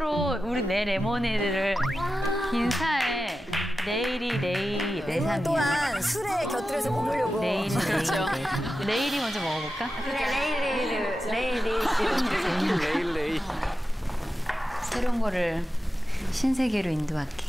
앞으로 우리 내 레모네이드를 인사에 내일이 레이 오늘 레삼이야. 또한 술에 곁들여서 먹으려고. 내일이 그렇죠. 내일이 먼저 먹어볼까? 그래, 레이리, 레이리. 레일 레일. 새로운 거를 신세계로 인도할게.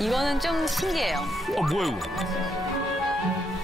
이거는 좀 신기해요. 어 뭐야 이거?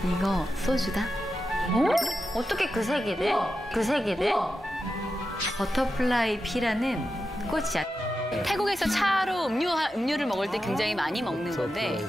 이거 소주다. 어떻게 그 색이 돼? 그 색이 돼? butterfly pea라는 꽃이야. 태국에서 차로 음료 음료를 먹을 때 굉장히 많이 먹는 건데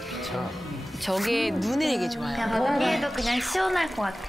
저게 눈에 되게 좋아요. 그냥 보기에도 그냥 시원할 것 같아.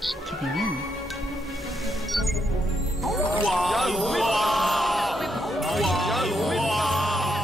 이렇게 되면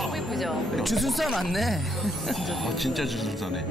너무 예쁘죠? 주술사 맞네. 어, 진짜 주순사네.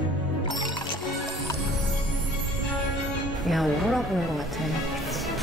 야, 오로라 보는 것 같아.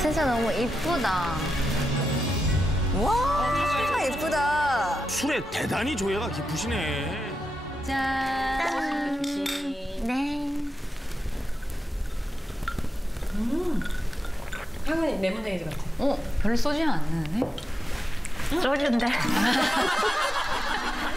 진짜 너무 이쁘다. 와, 예쁘다. 술에 대단히 조예가 깊으시네. 짠. 네. 어, 별로 소주 향 안 나는데? 소주인데.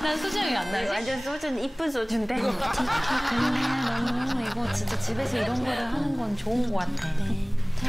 난 소주 향이 안 나지. 완전 소주, 이쁜 소주인데. 너무 이거 진짜 집에서 이런 거를 하는 건 좋은 것 같아.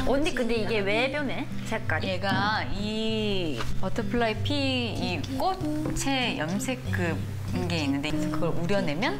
언니, 근데 이게 왜 변해? 색깔이? 얘가 이 butterfly pea 이 꽃의 염색 그게 있는데 그걸 우려내면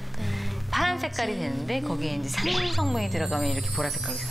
파란 색깔이 되는데 거기에 이제 산 성분이 들어가면 이렇게 보라 색깔이 돼요.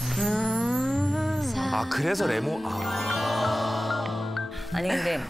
아 그래서 레모. 아, 아니 근데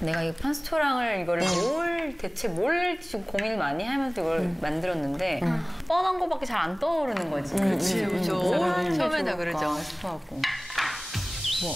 내가 이 판스토랑을 이거를 뭘 대체 뭘 지금 고민을 많이 하면서 이걸 만들었는데 뻔한 거밖에 잘 안 떠오르는 거지. 그렇지, 그렇죠. 처음에 다 그러죠. 싶어갖고. 뭐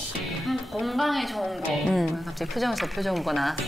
건강에 좋은 거. 갑자기 표정에서 표정 뭐가 나왔어.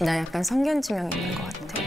나 약간 성견지명 있는 것 같아.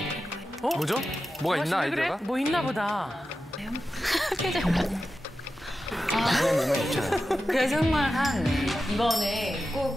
뭐죠? 뭐가 있나 아이디어가? 뭐 있나 보다. 그래서 흑마를 하는데. 이번에 꼭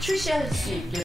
출시할 수 있게